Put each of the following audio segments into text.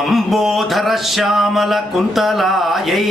అంబోధర శ్యామల కుంతలాయై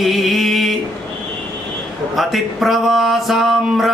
అతి ప్రవాసామ్ర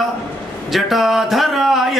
జటాధరాయ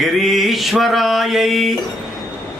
గిరీశ్వరాయై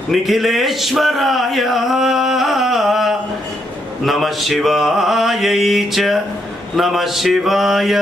నిఖిలేశ్వరాయ నమ శివాయై చ నమ శివాయ.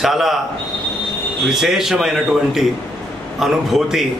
చాలా విశేషమైనటువంటి అనుభూతి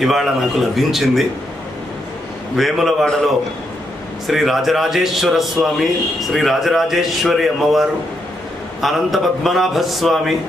ఇవాళ నాకు లభించింది. వేములవాడలో శ్రీ రాజరాజేశ్వర స్వామి శ్రీ రాజరాజేశ్వరి అమ్మవారు అనంత పద్మనాభ స్వామి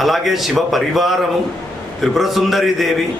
అలాగే శివ పరివారము త్రిపుర దేవి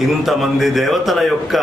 ఇంతమంది దేవతల యొక్క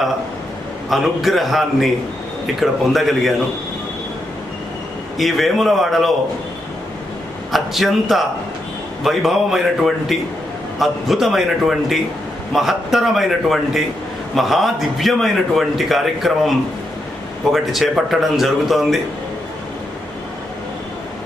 అనుగ్రహాన్ని ఇక్కడ పొందగలిగాను. ఈ వేములవాడలో అత్యంత వైభవమైనటువంటి అద్భుతమైనటువంటి మహత్తరమైనటువంటి మహాదివ్యమైనటువంటి కార్యక్రమం ఒకటి చేపట్టడం జరుగుతోంది.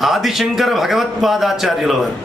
ఆదిశంకర భగవత్పాదాచార్యుల వారు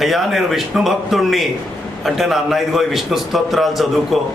అయ్యా నేను విష్ణు భక్తుణ్ణి. అంటే నాన్న ఇదిగో ఈ విష్ణు స్తోత్రాలు చదువుకో.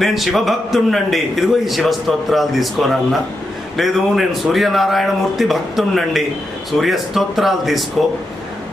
నేను శివభక్తుండండి ఇదిగో ఈ శివ స్తోత్రాలు తీసుకో లేదు నేను సూర్యనారాయణమూర్తి భక్తుండండి సూర్యస్తోత్రాలు తీసుకో.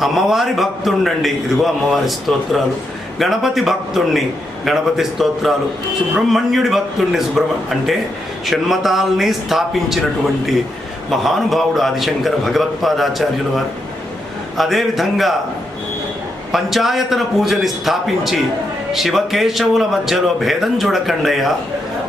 అమ్మవారి భక్తుండండి ఇదిగో అమ్మవారి స్తోత్రాలు. గణపతి భక్తుణ్ణి గణపతి స్తోత్రాలు సుబ్రహ్మణ్యుడి భక్తుణ్ణి సుబ్రహ్మ అంటే షణ్మతాల్ని స్థాపించినటువంటి మహానుభావుడు ఆదిశంకర భగవత్పాదాచార్యుల వారు. అదేవిధంగా పంచాయతన పూజని స్థాపించి శివకేశవుల మధ్యలో భేదం చూడకండయ్యా.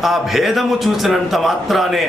ఆ భేదము చూసినంత మాత్రానే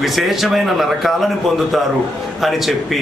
విశేషమైన నరకాలను పొందుతారు అని చెప్పి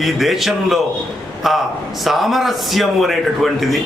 ఈ దేశంలో ఆ సామరస్యము అనేటటువంటిది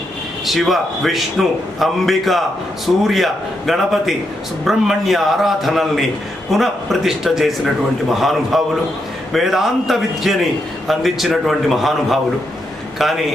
శివ విష్ణు అంబిక సూర్య గణపతి సుబ్రహ్మణ్య ఆరాధనల్ని పునఃప్రతిష్ఠ చేసినటువంటి మహానుభావులు వేదాంత విద్యని అందించినటువంటి మహానుభావులు. కానీ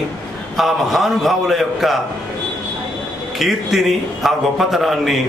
ఆ మహానుభావుల యొక్క కీర్తిని ఆ గొప్పతనాన్ని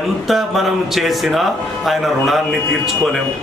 ఎంత మనం చేసినా ఆయన రుణాన్ని తీర్చుకోలేము.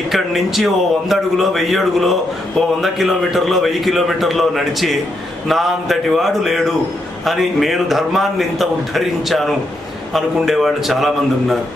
ఇక్కడి నుంచి ఓ వంద అడుగులో వెయ్యి అడుగులో ఓ వంద కిలోమీటర్లో వెయ్యి కిలోమీటర్లో నడిచి నా అంతటి వాడు లేడు అని నేను ధర్మాన్ని ఇంత ఉద్ధరించాను అనుకుండేవాళ్ళు చాలామంది ఉన్నారు.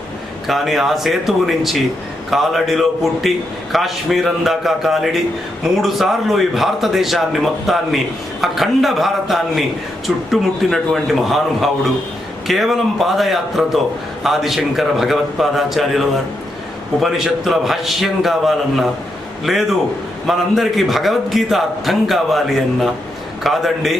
కానీ ఆ సేతువు నుంచి కాలడిలో పుట్టి కాశ్మీరం దాకా కాలిడి మూడుసార్లు ఈ భారతదేశాన్ని మొత్తాన్ని అఖండ భారతాన్ని చుట్టుముట్టినటువంటి మహానుభావుడు కేవలం పాదయాత్రతో ఆదిశంకర భగవత్పాదాచార్యుల వారు. ఉపనిషత్తుల భాష్యం కావాలన్నా లేదు మనందరికీ భగవద్గీత అర్థం కావాలి అన్నా కాదండి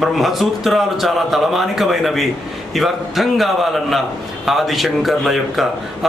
బ్రహ్మసూత్రాలు చాలా తలమానికమైనవి. ఇవి అర్థం కావాలన్నా ఆదిశంకర్ల యొక్క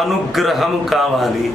అనుగ్రహం కావాలి.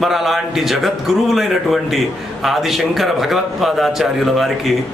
మరి అలాంటి జగద్గురువులైనటువంటి ఆదిశంకర భగవత్పాదాచార్యుల వారికి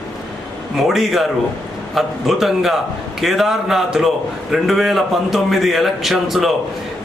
మోడీ గారు అద్భుతంగా కేదార్నాథ్లో రెండు వేల పంతొమ్మిది ఎలక్షన్స్లో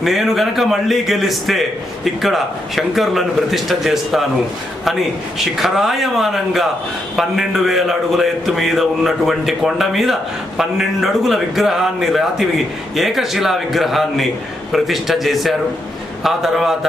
నేను గనక మళ్ళీ గెలిస్తే ఇక్కడ శంకరులను ప్రతిష్ఠ చేస్తాను అని శిఖరాయమానంగా పన్నెండు వేల అడుగుల ఎత్తు మీద ఉన్నటువంటి కొండ మీద పన్నెండు అడుగుల విగ్రహాన్ని రాతి ఏకశిలా విగ్రహాన్ని ప్రతిష్ట చేశారు. ఆ తర్వాత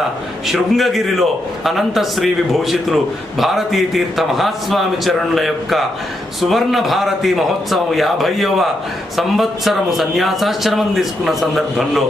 శృంగగిరిలో అనంత శ్రీ విభూషితులు భారతీ తీర్థ మహాస్వామి చరణుల యొక్క సువర్ణ భారతి మహోత్సవం యాభైవ సంవత్సరము సన్యాసాశ్రమం తీసుకున్న సందర్భంలో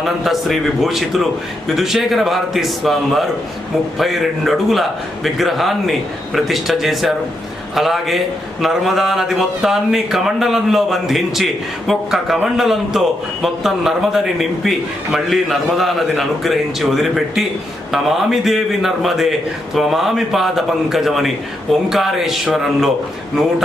అనంత శ్రీ విభూషితులు విధుశేఖర భారతీ స్వామి వారు ముప్పై రెండు అడుగుల విగ్రహాన్ని ప్రతిష్ట చేశారు. అలాగే నర్మదా నది మొత్తాన్ని కమండలంలో బంధించి ఒక్క కమండలంతో మొత్తం నర్మదని నింపి మళ్ళీ నర్మదా నదిని అనుగ్రహించి వదిలిపెట్టి నమామి దేవి నర్మదే త్వమామి పాద పంకజమని ఓంకారేశ్వరంలో నూట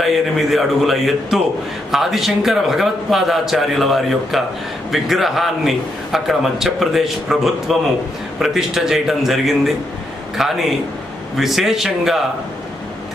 ఎనిమిది అడుగుల ఎత్తు ఆదిశంకర భగవత్పాదాచార్యుల వారి యొక్క విగ్రహాన్ని అక్కడ మధ్యప్రదేశ్ ప్రభుత్వము ప్రతిష్ట చేయటం జరిగింది. కానీ విశేషంగా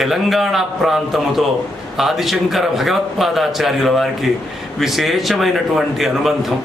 తెలంగాణ ప్రాంతముతో ఆదిశంకర భగవత్పాదాచార్యుల వారికి విశేషమైనటువంటి అనుబంధం.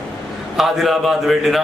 ఆదిలాబాద్ వెళ్ళిన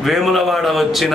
వేములవాడ వచ్చిన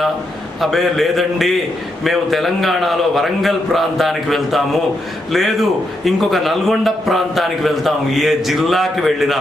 అబే లేదండి మేము తెలంగాణలో వరంగల్ ప్రాంతానికి వెళ్తాము. లేదు ఇంకొక నల్గొండ ప్రాంతానికి వెళ్తాము. ఏ జిల్లాకి వెళ్ళినా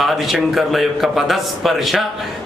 ఆదిశంకర్ల యొక్క పదస్పర్శ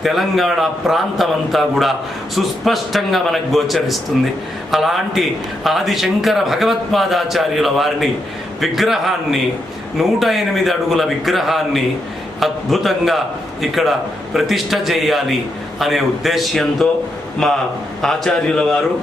తెలంగాణ ప్రాంతం అంతా కూడా సుస్పష్టంగా మనకు గోచరిస్తుంది. అలాంటి ఆదిశంకర భగవత్పాదాచార్యుల వారిని విగ్రహాన్ని నూట ఎనిమిది అడుగుల విగ్రహాన్ని అద్భుతంగా ఇక్కడ ప్రతిష్ట చేయాలి అనే ఉద్దేశ్యంతో మా ఆచార్యుల వారు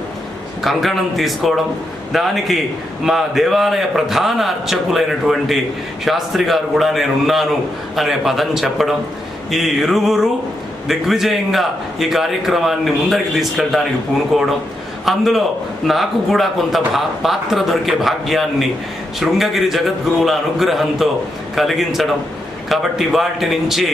కంకణం తీసుకోవడం దానికి మా దేవాలయ ప్రధాన అర్చకులైనటువంటి శాస్త్రి గారు కూడా నేనున్నాను అనే పదం చెప్పడం. ఈ ఇరువురు దిగ్విజయంగా ఈ కార్యక్రమాన్ని ముందరికి తీసుకెళ్ళడానికి పూనుకోవడం. అందులో నాకు కూడా కొంత భా పాత్ర దొరికే భాగ్యాన్ని శృంగగిరి జగద్గురువుల అనుగ్రహంతో కలిగించడం. కాబట్టి వాటి నుంచి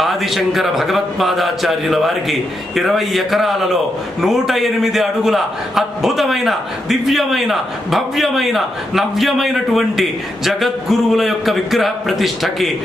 ఆదిశంకర భగవత్పాదాచార్యుల వారికి ఇరవై ఎకరాలలో నూట ఎనిమిది అడుగుల అద్భుతమైన దివ్యమైన భవ్యమైన నవ్యమైనటువంటి జగద్గురువుల యొక్క విగ్రహ ప్రతిష్టకి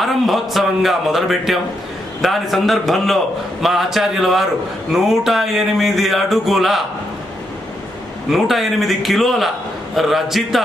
ఆరంభోత్సవంగా మొదలుపెట్టాం. దాని సందర్భంలో మా ఆచార్యుల వారు నూట ఎనిమిది అడుగుల నూట ఎనిమిది కిలోల రచిత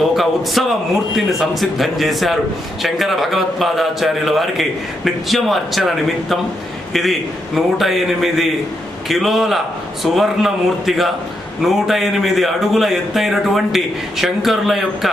ఒక ఉత్సవ మూర్తిని సంసిద్ధం చేశారు శంకర భగవత్పాదాచార్యుల వారికి నిత్యం అర్చన నిమిత్తం. ఇది నూట ఎనిమిది కిలోల సువర్ణమూర్తిగా నూట ఎనిమిది అడుగుల ఎత్తైనటువంటి శంకరుల యొక్క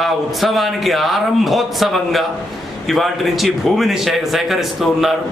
ఆ ఉత్సవానికి ఆరంభోత్సవంగా ఇవాటి నుంచి భూమిని సేకరిస్తూ ఉన్నారు.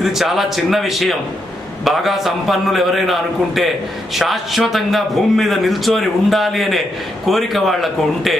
ఇది చాలా చిన్న విషయం. బాగా సంపన్నులు ఎవరైనా అనుకుంటే శాశ్వతంగా భూమి మీద నిల్చొని ఉండాలి అనే కోరిక వాళ్ళకు ఉంటే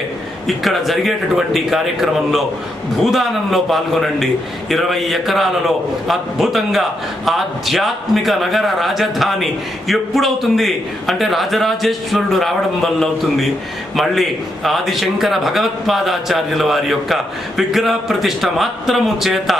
ఇక్కడ జరిగేటటువంటి కార్యక్రమంలో భూదానంలో పాల్గొనండి. ఇరవై ఎకరాలలో అద్భుతంగా ఆధ్యాత్మిక నగర రాజధాని ఎప్పుడవుతుంది? అంటే రాజరాజేశ్వరుడు రావడం వల్ల అవుతుంది మళ్ళీ ఆదిశంకర భగవత్పాదాచార్యుల వారి యొక్క విగ్రహ ప్రతిష్ట మాత్రము చేత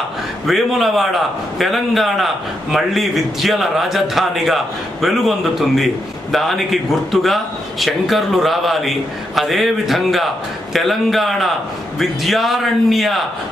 వేములవాడ తెలంగాణ మళ్ళీ విద్యల రాజధానిగా వెలుగొందుతుంది. దానికి గుర్తుగా శంకర్లు రావాలి. అదేవిధంగా తెలంగాణ విద్యారణ్య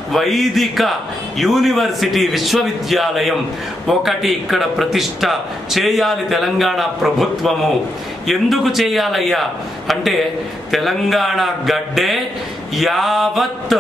వైదిక యూనివర్సిటీ విశ్వవిద్యాలయం ఒకటి ఇక్కడ ప్రతిష్ట చేయాలి తెలంగాణ ప్రభుత్వము. ఎందుకు చేయాలయ్యా? అంటే తెలంగాణ గడ్డే యావత్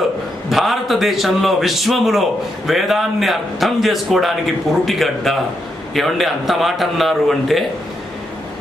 భారతదేశంలో విశ్వములో వేదాన్ని అర్థం చేసుకోవడానికి పురుటిగడ్డ. ఏమండి అంత మాట అన్నారు అంటే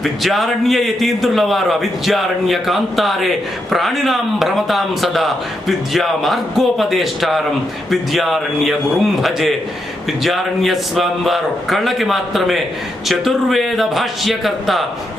విద్యారణ్య యతీంద్రుల వారు అవిద్యారణ్య కాంతారే ప్రాణినాం భ్రమతాం సదా విద్యా మార్గోపదేష్టారం విద్యారణ్య గురుం భజే విద్యారణ్య స్వామి వారు ఒక్కళ్ళకి మాత్రమే చతుర్వేద భాష్యకర్త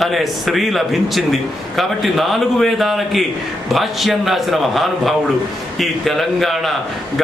అనే స్త్రీ లభించింది. కాబట్టి నాలుగు వేదాలకి భాష్యం రాసిన మహానుభావుడు ఈ తెలంగాణ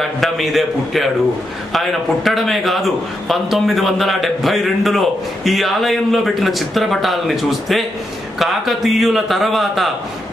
గడ్డ మీదే పుట్టాడు. ఆయన పుట్టడమే కాదు పంతొమ్మిది వందల డెబ్భై రెండులో ఈ ఆలయంలో పెట్టిన చిత్రపటాలని చూస్తే కాకతీయుల తర్వాత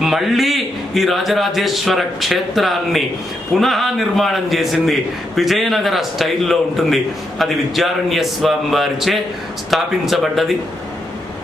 మళ్ళీ ఈ రాజరాజేశ్వర క్షేత్రాన్ని పునః నిర్మాణం చేసింది విజయనగర స్టైల్లో ఉంటుంది. అది విద్యారణ్య స్వామి వారిచే స్థాపించబడ్డది.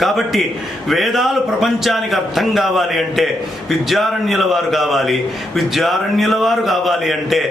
కాబట్టి వేదాలు ప్రపంచానికి అర్థం కావాలి అంటే విద్యారణ్యుల వారు కావాలి. విద్యారణ్యుల వారు కావాలి అంటే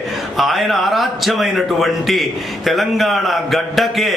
ఆయన ఆరాధ్యమైనటువంటి తెలంగాణ గడ్డకే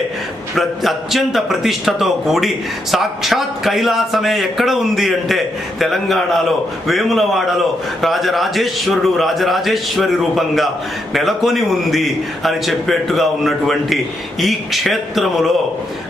అత్యంత ప్రతిష్టతో కూడి సాక్షాత్ కైలాసమే ఎక్కడ ఉంది అంటే తెలంగాణలో వేములవాడలో రాజరాజేశ్వరుడు రాజరాజేశ్వరి రూపంగా నెలకొని ఉంది అని చెప్పేట్టుగా ఉన్నటువంటి ఈ క్షేత్రములో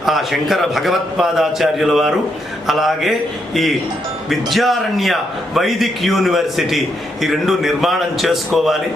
ఆ శంకర భగవత్పాదాచార్యుల వారు అలాగే ఈ విద్యారణ్య వైదిక్ యూనివర్సిటీ ఈ రెండు నిర్మాణం చేసుకోవాలి.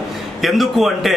ఎందుకు అంటే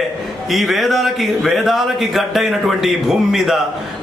ఈ వేదాలకి వేదాలకి గడ్డైనటువంటి ఈ భూమి మీద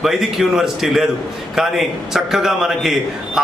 వైదిక్ యూనివర్సిటీ లేదు. కానీ చక్కగా మనకి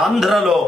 ఆంధ్రలో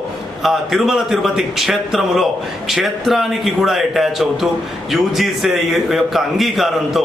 ఆ తిరుమల తిరుపతి క్షేత్రములో క్షేత్రానికి కూడా అటాచ్ అవుతూ యూజీసీ యొక్క అంగీకారంతో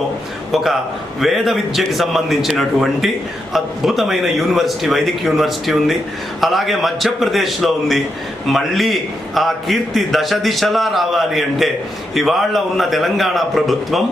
ఒక వేద విద్యకి సంబంధించినటువంటి అద్భుతమైన యూనివర్సిటీ వైదిక్ యూనివర్సిటీ ఉంది. అలాగే మధ్యప్రదేశ్లో ఉంది. మళ్ళీ ఆ కీర్తి దశ దిశలా రావాలి అంటే ఇవాళ ఉన్న తెలంగాణ ప్రభుత్వం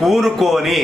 పూనుకొని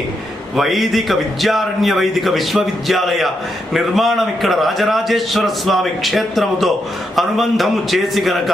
వైదిక విద్యారణ్య వైదిక విశ్వవిద్యాలయ నిర్మాణం ఇక్కడ రాజరాజేశ్వర స్వామి క్షేత్రముతో అనుబంధము చేసి గనక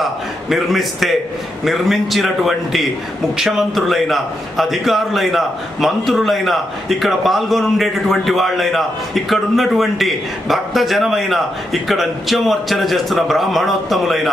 నిర్మిస్తే నిర్మించినటువంటి ముఖ్యమంత్రులైన అధికారులైన మంత్రులైన ఇక్కడ పాల్గొనుండేటటువంటి వాళ్ళైనా ఇక్కడ ఉన్నటువంటి భక్త జనమైన ఇక్కడ నిత్యం అర్చన చేస్తున్న బ్రాహ్మణోత్తములైన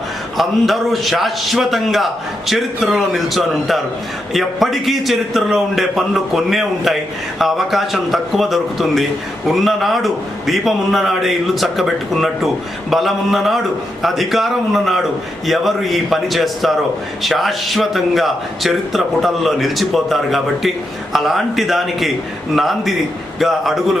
అందరూ శాశ్వతంగా చరిత్రలో నిల్చొని ఉంటారు ఎప్పటికీ చరిత్రలో ఉండే పనులు కొన్నే ఉంటాయి. ఆ అవకాశం తక్కువ దొరుకుతుంది. ఉన్ననాడు దీపం ఉన్ననాడే ఇల్లు చక్కబెట్టుకున్నట్టు బలం ఉన్ననాడు అధికారం ఉన్ననాడు ఎవరు ఈ పని చేస్తారో శాశ్వతంగా చరిత్ర పుటల్లో నిలిచిపోతారు కాబట్టి అలాంటి దానికి నాందిగా అడుగులు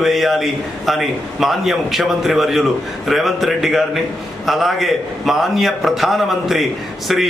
వేయాలి అని మాన్య ముఖ్యమంత్రి వర్యులు రేవంత్ రెడ్డి గారిని అలాగే మాన్య ప్రధానమంత్రి శ్రీ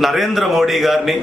నరేంద్ర మోడీ గారిని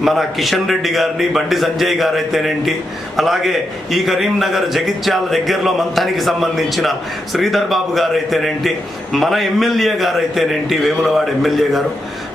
మన కిషన్ రెడ్డి గారిని బండి సంజయ్ గారు అయితేనేంటి అలాగే ఈ కరీంనగర్ జగిత్యాల దగ్గరలో మంతానికి సంబంధించిన శ్రీధర్ బాబు గారు అయితేనేంటి మన ఎమ్మెల్యే గారు అయితేనేంటి వేములవాడ ఎమ్మెల్యే గారు.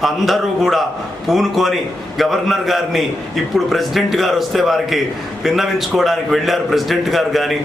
అందరూ కూడా పూనుకొని గవర్నర్ గారిని ఇప్పుడు ప్రెసిడెంట్ గారు వస్తే వారికి విన్నవించుకోవడానికి వెళ్ళారు ప్రెసిడెంట్ గారు కానీ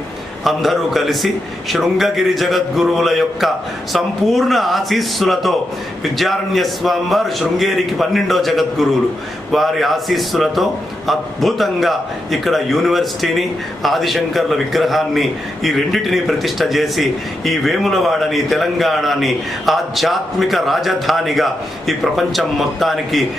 అందరూ కలిసి శృంగగిరి జగద్గురువుల యొక్క సంపూర్ణ ఆశీస్సులతో విద్యారణ్య స్వామి వారు శృంగేరికి పన్నెండో జగద్గురువులు. వారి ఆశీస్సులతో అద్భుతంగా ఇక్కడ యూనివర్సిటీని ఆదిశంకర్ల విగ్రహాన్ని ఈ రెండింటిని ప్రతిష్ట చేసి ఈ వేములవాడని తెలంగాణని ఆధ్యాత్మిక రాజధానిగా ఈ ప్రపంచం మొత్తానికి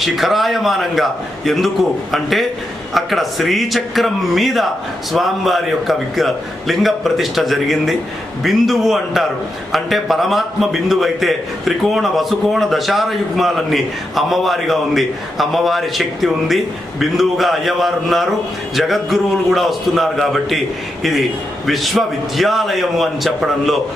శిఖరాయమానంగా ఎందుకు అంటే అక్కడ శ్రీచక్రం మీద స్వామివారి యొక్క విగ్ర లింగ ప్రతిష్ట జరిగింది. బిందువు అంటారు. అంటే పరమాత్మ బిందువు అయితే త్రికోణ వసుకోణ దశార యుగ్మాలన్నీ అమ్మవారిగా ఉంది. అమ్మవారి శక్తి ఉంది. బిందువుగా అయ్యవారు ఉన్నారు. జగద్గురువులు కూడా వస్తున్నారు కాబట్టి ఇది విశ్వవిద్యాలయము అని చెప్పడంలో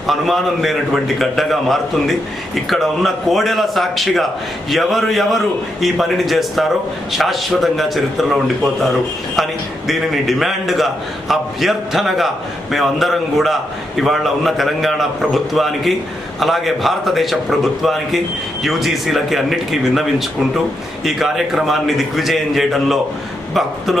అనుమానం లేనటువంటి గడ్డగా మారుతుంది. ఇక్కడ ఉన్న కోడెల సాక్షిగా ఎవరు ఎవరు ఈ పనిని చేస్తారో శాశ్వతంగా చరిత్రలో ఉండిపోతారు అని దీనిని డిమాండ్గా అభ్యర్థనగా మేమందరం కూడా ఇవాళ ఉన్న తెలంగాణ ప్రభుత్వానికి అలాగే భారతదేశ ప్రభుత్వానికి యూజీసీలకి అన్నిటికీ విన్నవించుకుంటూ ఈ కార్యక్రమాన్ని దిగ్విజయం చేయడంలో భక్తులు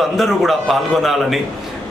అందరూ కూడా పాల్గొనాలని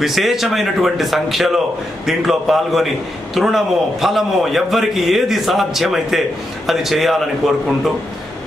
విశేషమైనటువంటి సంఖ్యలో దీంట్లో పాల్గొని తృణమో ఫలమో ఎవ్వరికి ఏది సాధ్యమైతే అది చేయాలని కోరుకుంటూ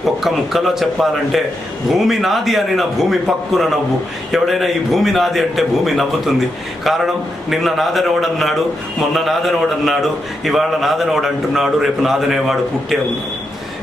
ఒక్క ముక్కలో చెప్పాలంటే భూమి నాది అని నా భూమి పక్కున నవ్వు. ఎవడైనా ఈ భూమి నాది అంటే భూమి నవ్వుతుంది. కారణం నిన్న నాదనోడన్నాడు మొన్న నాదనోడన్నాడు ఇవాళ నాదనోడు అంటున్నాడు రేపు నాదనేవాడు పుట్టే ఉన్నాడు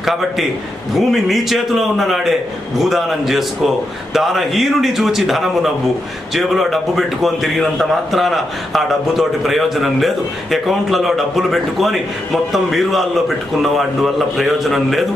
కాబట్టి భూమి నీ చేతిలో ఉన్న నాడే భూదానం చేసుకో. దానహీనుని చూచి ధనము నవ్వు. జేబులో డబ్బు పెట్టుకొని తిరిగినంత మాత్రాన ఆ డబ్బుతోటి ప్రయోజనం లేదు. అకౌంట్లలో డబ్బులు పెట్టుకొని మొత్తం వీర్వాల్లో పెట్టుకున్న వాటి వల్ల ప్రయోజనం లేదు.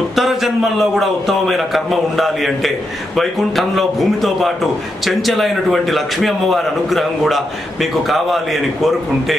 ఉత్తర జన్మల్లో కూడా ఉత్తమమైన కర్మ ఉండాలి అంటే వైకుంఠంలో భూమితో పాటు చెంచలైనటువంటి లక్ష్మీ అమ్మవారి అనుగ్రహం కూడా మీకు కావాలి అని కోరుకుంటే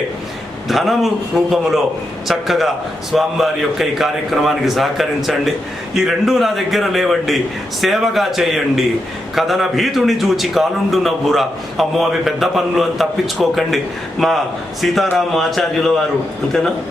ధనము రూపములో చక్కగా స్వామివారి యొక్క ఈ కార్యక్రమానికి సహకరించండి. ఈ రెండు నా దగ్గర లేవండి. సేవగా చేయండి. కథన భీతుని చూచి కాలుండు నవ్వురా. అమ్మో అవి పెద్ద పనులు అని తప్పించుకోకండి. మా సీతారామ ఆచార్యుల వారు అంతేనా?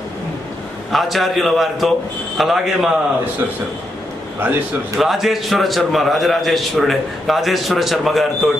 ఆచార్యుల వారితో అలాగే మా రాజేశ్వర శర్మ. రాజేశ్వర శర్మ. రాజేశ్వర శర్మ రాజరాజేశ్వరుడే. రాజేశ్వర శర్మ గారితో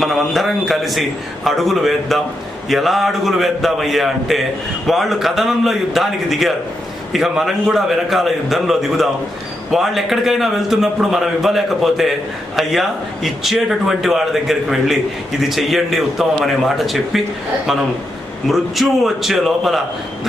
మనం అందరం కలిసి అడుగులు వేద్దాం. ఎలా అడుగులు వేద్దామయ్యా అంటే వాళ్ళు కథనంలో యుద్ధానికి దిగారు. ఇక మనం కూడా వెనకాల యుద్ధంలో దిగుదాం. వాళ్ళు ఎక్కడికైనా వెళ్తున్నప్పుడు మనం ఇవ్వలేకపోతే అయ్యా ఇచ్చేటటువంటి వాళ్ళ దగ్గరికి వెళ్ళి ఇది చెయ్యండి ఉత్తమం అనే మాట చెప్పి మనం మృత్యువు వచ్చే లోపల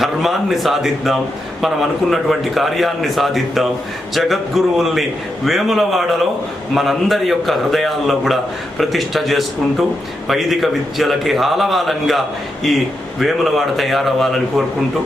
ధర్మాన్ని సాధిద్దాం. మనం అనుకున్నటువంటి కార్యాన్ని సాధిద్దాం. జగద్గురువుల్ని వేములవాడలో మనందరి యొక్క హృదయాల్లో కూడా ప్రతిష్ట చేసుకుంటూ వైదిక విద్యలకి ఆలవాలంగా ఈ వేములవాడ తయారవ్వాలని కోరుకుంటూ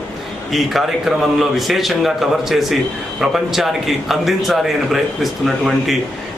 ఈ కార్యక్రమంలో విశేషంగా కవర్ చేసి ప్రపంచానికి అందించాలి అని ప్రయత్నిస్తున్నటువంటి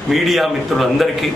మీడియా మిత్రులందరికీ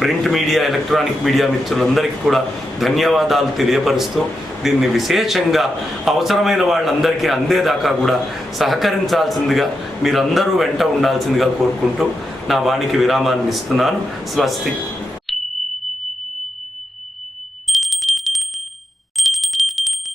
ప్రింట్ మీడియా ఎలక్ట్రానిక్ మీడియా మిత్రులందరికీ కూడా ధన్యవాదాలు తెలియపరుస్తూ దీన్ని విశేషంగా అవసరమైన వాళ్ళందరికీ అందేదాకా కూడా సహకరించాల్సిందిగా మీరందరూ వెంట ఉండాల్సిందిగా కోరుకుంటూ నా వాణికి విరామాన్ని ఇస్తున్నాను. స్వస్తి.